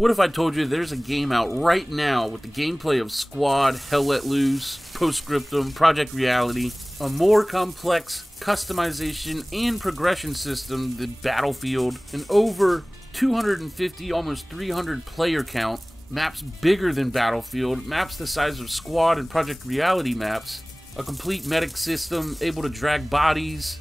What if I told you there's a game out right now with the gameplay of Squad, Hell Let Loose, Postscriptum, Project Reality, a more complex customization and progression system than Battlefield, an over 250, almost 300 player count, maps bigger than Battlefield, maps the size of Squad and Project Reality maps, a complete medic system able to drag bodies,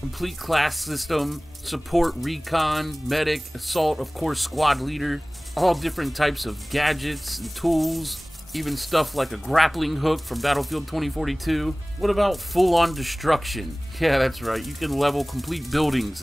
complete class system, support recon, medic, assault, of course, squad leader, all different types of gadgets and tools, even stuff like a grappling hook from Battlefield 2042. What about full on destruction? Yeah, that's right, you can level complete buildings.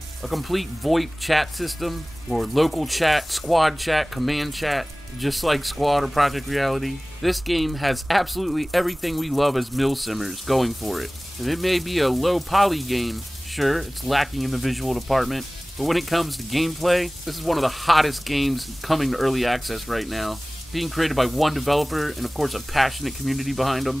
A complete VoIP chat system, or local chat, squad chat, command chat, just like Squad or Project Reality. This game has absolutely everything we love as milsimmers going for it. And it may be a low poly game, sure, it's lacking in the visual department, but when it comes to gameplay, this is one of the hottest games coming to early access right now being created by one developer and of course a passionate community behind them.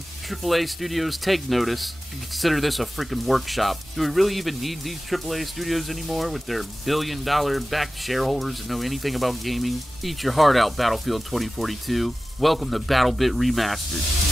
AAA studios take notice consider this a freaking workshop. Do we really even need these AAA studios anymore with their billion dollar backed shareholders that know anything about gaming? Eat your heart out, Battlefield 2042. Welcome to BattleBit Remastered.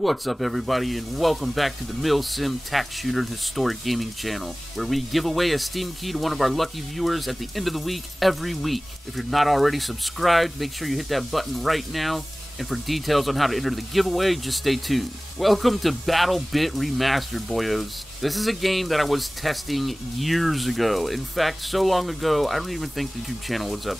What's up, everybody, and welcome back to the Milsim Tac Shooter and Historic Gaming channel, where we give away a Steam key to one of our lucky viewers at the end of the week every week. If you're not already subscribed, make sure you hit that button right now. And for details on how to enter the giveaway, just stay tuned. Welcome to BattleBit Remastered, boyos. This is a game that I was testing years ago. In fact, so long ago, I don't even think the YouTube channel was up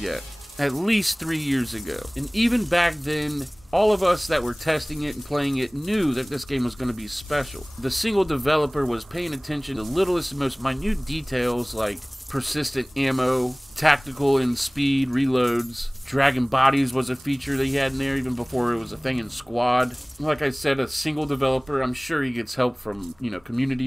yet at least three years ago. And even back then, all of us that were testing it and playing it knew that this game was going to be special. The single developer was paying attention to the littlest and most minute details like persistent ammo, tactical and speed reloads. Dragon bodies was a feature they had in there even before it was a thing in Squad. Like I said, a single developer, I'm sure he gets help from, you know, community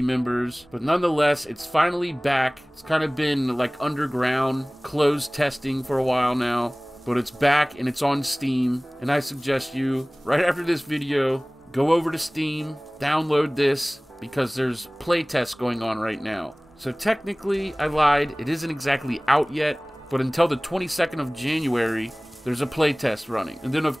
members. But nonetheless, it's finally back. It's kind of been like underground, closed testing for a while now but it's back and it's on Steam. And I suggest you, right after this video, go over to Steam, download this, because there's playtests going on right now. So technically, I lied, it isn't exactly out yet, but until the 22nd of January, there's a playtest running. And then, of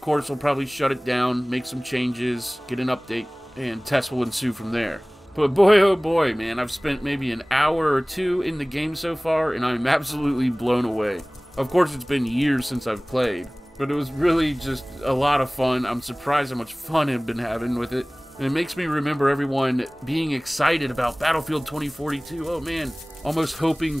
course, we'll probably shut it down, make some changes, get an update, and tests will ensue from there. But boy, oh boy, man, I've spent maybe an hour or two in the game so far, and I'm absolutely blown away. Of course, it's been years since I've played, but it was really just a lot of fun. I'm surprised how much fun I've been having with it. And it makes me remember everyone being excited about Battlefield 2042. Oh man, almost hoping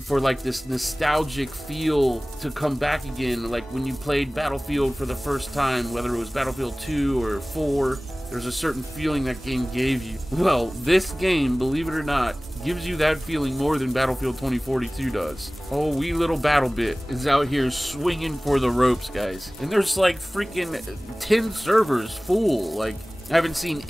for like this nostalgic feel to come back again, like when you played Battlefield for the first time, whether it was Battlefield 2 or 4. There's a certain feeling that game gave you. Well, this game, believe it or not, gives you that feeling more than Battlefield 2042 does. Oh, wee little BattleBit is out here swinging for the ropes, guys. And there's like freaking 10 servers full. Like, I haven't seen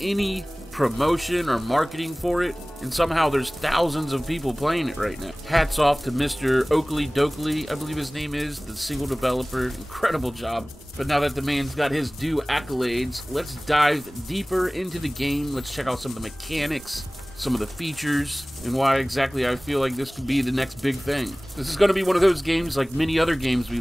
any promotion or marketing for it, and somehow there's thousands of people playing it right now. Hats off to Mr. Oakley Dokley, I believe his name is, the single developer. Incredible job. But now that the man's got his due accolades, let's dive deeper into the game. Let's check out some of the mechanics, some of the features, and why exactly I feel like this could be the next big thing. This is going to be one of those games like many other games we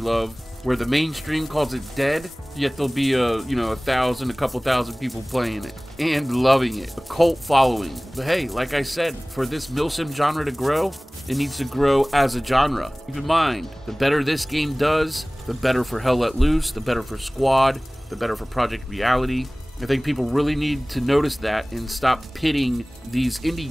love, where the mainstream calls it dead, yet there'll be a, you know, a thousand, a couple thousand people playing it and loving it. A cult following. But hey, like I said, for this milsim genre to grow, it needs to grow as a genre. Keep in mind, the better this game does, the better for Hell Let Loose, the better for Squad, the better for Project Reality. I think people really need to notice that and stop pitting these indie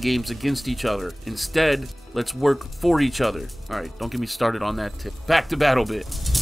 games against each other. Instead, let's work for each other. Alright, don't get me started on that tip. Back to BattleBit.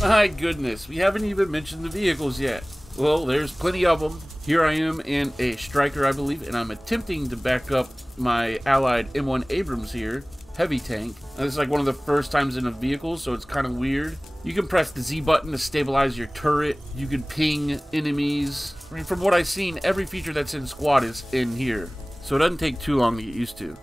My goodness, we haven't even mentioned the vehicles yet. Well, there's plenty of them. Here I am in a Stryker, I believe, and I'm attempting to back up my allied M1 Abrams here, heavy tank. This is like one of the first times in a vehicle, so it's kind of weird. You can press the Z button to stabilize your turret. You can ping enemies. I mean, from what I've seen, every feature that's in Squad is in here. So it doesn't take too long to get used to.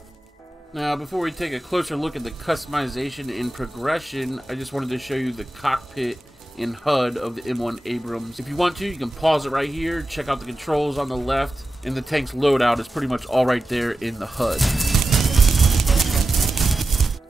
Now, before we take a closer look at the customization and progression, I just wanted to show you the cockpit and HUD of the M1 Abrams. If you want to, you can pause it right here, check out the controls on the left, and the tank's loadout is pretty much all right there in the HUD.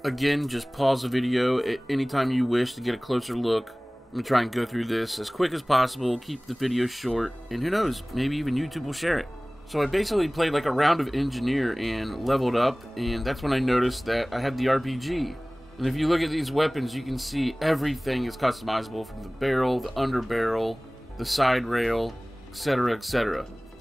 Again, just pause the video at any time you wish to get a closer look. I'm to try and go through this as quick as possible, keep the video short, and who knows, maybe even YouTube will share it. So I basically played like a round of Engineer and leveled up, and that's when I noticed that I had the RPG. And if you look at these weapons, you can see everything is customizable from the barrel, the underbarrel, the side rail, etc, etc.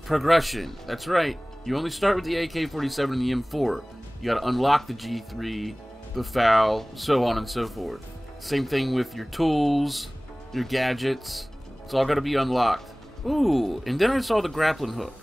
Progression, that's right. You only start with the AK-47 and the M4. You gotta unlock the G3, the FAL, so on and so forth. Same thing with your tools, your gadgets. It's all gotta be unlocked. Ooh, and then I saw the grappling hook.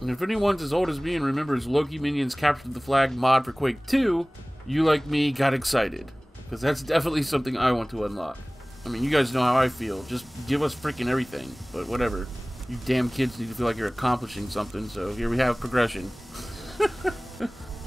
And if anyone's as old as me and remembers Loki Minions Captured the Flag mod for Quake 2, you like me got excited. Because that's definitely something I want to unlock. I mean, you guys know how I feel. Just give us freaking everything. But whatever. You damn kids need to feel like you're accomplishing something, so here we have progression.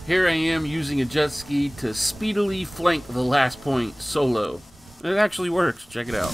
Here I am using a jet ski to speedily flank the last point solo. It actually works. Check it out.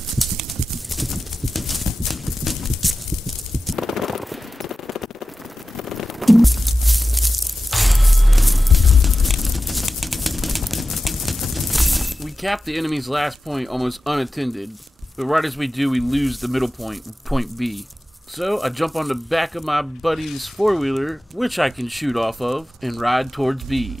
Cap the enemy's last point almost unattended, but right as we do, we lose the middle point, point B. So I jump on the back of my buddy's four-wheeler, which I can shoot off of, and ride towards B.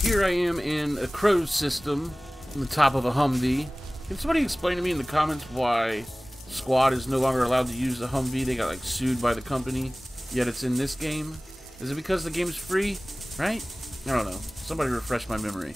Here I am in a crow system on the top of a Humvee, can somebody explain to me in the comments why Squad is no longer allowed to use the Humvee? They got like sued by the company, yet it's in this game. Is it because the game's free? Right? I don't know. Somebody refresh my memory.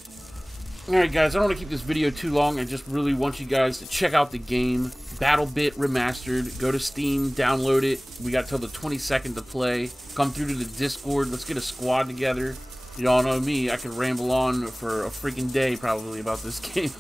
Alright guys, I don't want to keep this video too long. I just really want you guys to check out the game. BattleBit Remastered. Go to Steam, download it. We got till the 22nd to play. Come through to the Discord. Let's get a squad together. You all know me. I could ramble on for a freaking day probably about this game.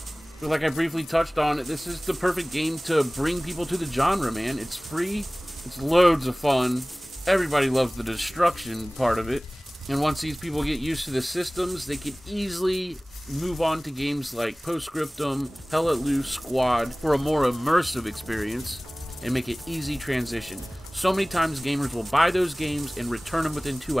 But like I briefly touched on, this is the perfect game to bring people to the genre, man. It's free, it's loads of fun. Everybody loves the destruction part of it. And once these people get used to the systems, they can easily move on to games like Postscriptum, Hell Let Loose, Squad for a more immersive experience and make it easy transition. So many times gamers will buy those games and return them within two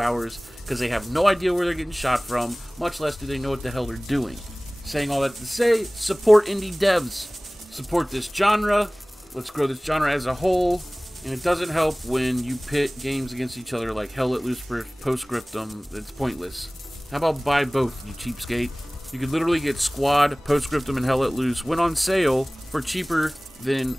hours because they have no idea where they're getting shot from, much less do they know what the hell they're doing. Saying all that to say, support indie devs. Support this genre. Let's grow this genre as a whole. And it doesn't help when you pit games against each other like Hell Let Loose for Postscriptum. It's pointless. How about buy both, you cheapskate? You could literally get Squad, Postscriptum, and Hell Let Loose when on sale for cheaper than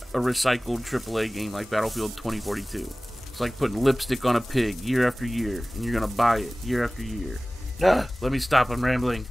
a recycled AAA game like Battlefield 2042. It's like putting lipstick on a pig year after year, and you're gonna buy it year after year. Ah, let me stop, I'm rambling.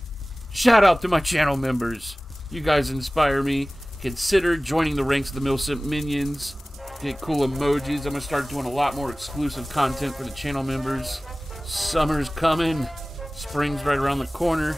Shout out to my channel members. You guys inspire me. Consider joining the ranks of the MilSimp Minions. Get cool emojis. I'm going to start doing a lot more exclusive content for the channel members. Summer's coming. Spring's right around the corner.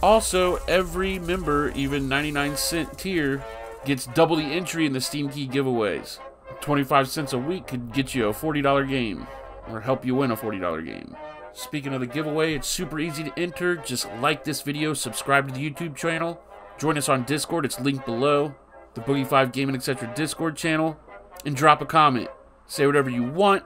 Also, every member, even 99 cent tier, gets double the entry in the Steam Key giveaways. 25 cents a week could get you a $40 game, or help you win a $40 game. Speaking of the giveaway, it's super easy to enter. Just like this video, subscribe to the YouTube channel, join us on Discord, it's linked below, the Boogie 5 Gaming Etc. Discord channel, and drop a comment. Say whatever you want.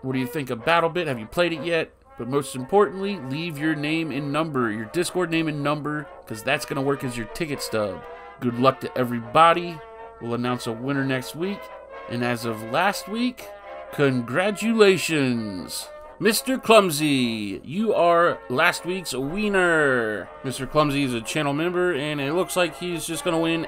What do you think of BattleBit? Have you played it yet? But most importantly, leave your name and number, your Discord name and number, because that's going to work as your ticket stub. Good luck to everybody. We'll announce a winner next week. And as of last week, congratulations! Mr. Clumsy, you are last week's winner. Mr. Clumsy is a channel member, and it looks like he's just gonna win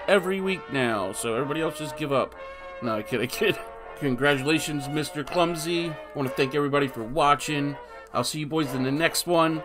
every week now. So everybody else just give up. No, I kid, I kid. Congratulations, Mr. Clumsy. I want to thank everybody for watching. I'll see you boys in the next one.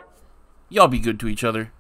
Y'all be good to each other.